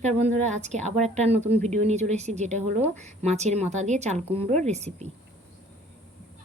নমস্কার বন্ধুরা, আজকে আবার একটা নতুন ভিডিও নিয়ে চলে এসেছি, যেটা হলো মাছের মাথা দিয়ে চাল কুমড়োর রেসিপি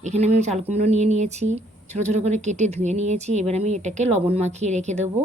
এখানে আমি চাল কুমড়ো নিয়ে নিয়েছি, ছোটো ছোটো করে কেটে ধুয়ে নিয়েছি, এবার আমি এটাকে লবণ মাখিয়ে রেখে দেবো,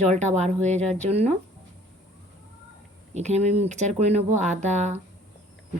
জলটা বার হয়ে যাওয়ার জন্য। এখানে আমি মিক্সচার করে নেব আদা,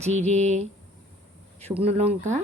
জিরে, শুকনো লঙ্কা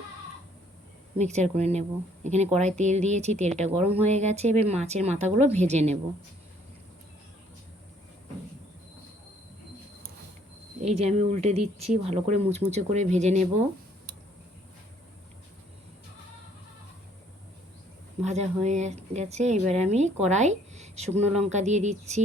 মিক্সচার করে নেব। এখানে কড়াই তেল দিয়েছি, তেলটা গরম হয়ে গেছে, এবার মাছের মাথাগুলো ভেজে নেব। এই যে আমি উল্টে দিচ্ছি, ভালো করে মুচমুচে করে ভেজে নেব। ভাজা হয়ে গেছে, এবার আমি কড়াই, শুকনো লঙ্কা দিয়ে দিচ্ছি,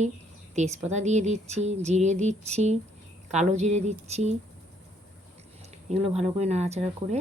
তেজপাতা দিয়ে দিচ্ছি, জিরে দিচ্ছি, কালো জিরে দিচ্ছি। এগুলো ভালো করে নাড়াচাড়া করে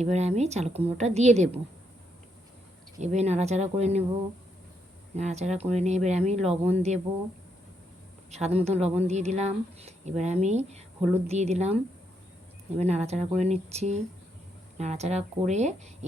এবারে আমি চাল কুমড়োটা দিয়ে দেব। এবারে নাড়াচাড়া করে নেব। নাড়াচাড়া করে নিয়ে এবারে আমি লবণ দেব। স্বাদ মতন লবণ দিয়ে দিলাম। এবার আমি হলুদ দিয়ে দিলাম। এবার নাড়াচাড়া করে নিচ্ছি। নাড়াচাড়া করে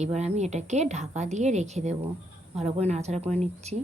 এবার আমি এটাকে ঢাকা দিয়ে রেখে দেব। ভালো করে নাড়াচাড়া করে নিচ্ছি।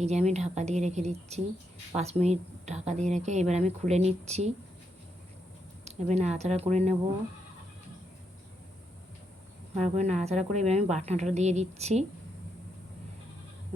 এই যে আমি ঢাকা দিয়ে রেখে দিচ্ছি। পাঁচ মিনিট ঢাকা দিয়ে রেখে এবার আমি খুলে নিচ্ছি। এবার নাড়াচাড়া করে নেব। ভালো করে নাড়াচাড়া করে এবার আমি বাটনাটা দিয়ে দিচ্ছি।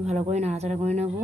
ভালো করে নাড়াচাড়া করে নেব।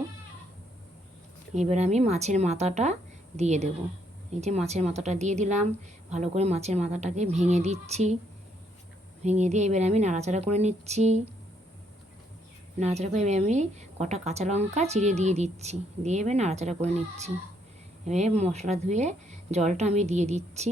এবার আমি মাছের মাথাটা দিয়ে দেব। এই যে মাছের মাথাটা দিয়ে দিলাম, ভালো করে মাছের মাথাটাকে ভেঙে দিচ্ছি। ভেঙে দিয়ে এবার আমি নাড়াচাড়া করে নিচ্ছি। নাড়াচাড়া করে এবার আমি কটা কাঁচা লঙ্কা চিড়ে দিয়ে দিচ্ছি, দিয়ে এবার নাড়াচাড়া করে নিচ্ছি। এবার মশলা ধুয়ে জলটা আমি দিয়ে দিচ্ছি।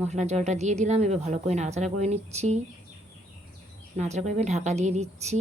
মশলার জলটা দিয়ে দিলাম, এবার ভালো করে নাড়াচাড়া করে নিচ্ছি। নাড়াচাড়া করে এবার ঢাকা দিয়ে দিচ্ছি।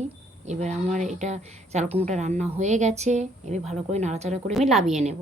এবার আমার এটা চাল কুমড়োটা রান্না হয়ে গেছে এবার ভালো করে নাড়াচাড়া করে আমি লাবিয়ে নেব।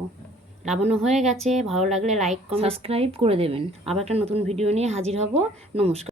লাবানো হয়ে গেছে ভালো লাগলে লাইক কমেন্ট সাবস্ক্রাইব করে দেবেন। আবার একটা নতুন ভিডিও নিয়ে হাজির হব। নমস্কার।